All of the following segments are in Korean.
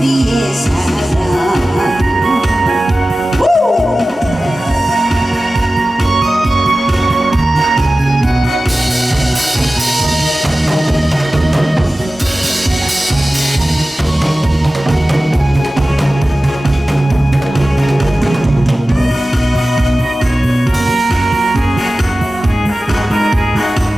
the end.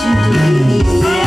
to me.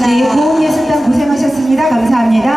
네, 우리 고은 예술단 고생하셨습니다. 감사합니다.